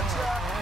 Touchdown.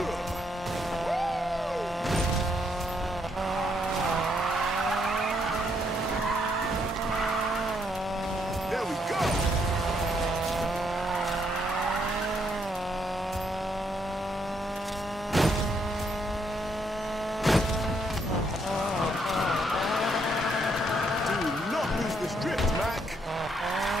Lose this drift, Mac. Uh-huh.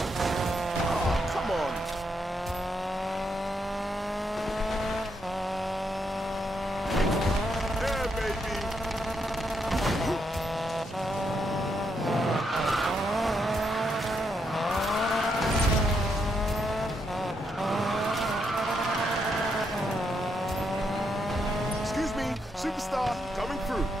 Superstar coming through.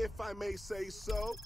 If I may say so.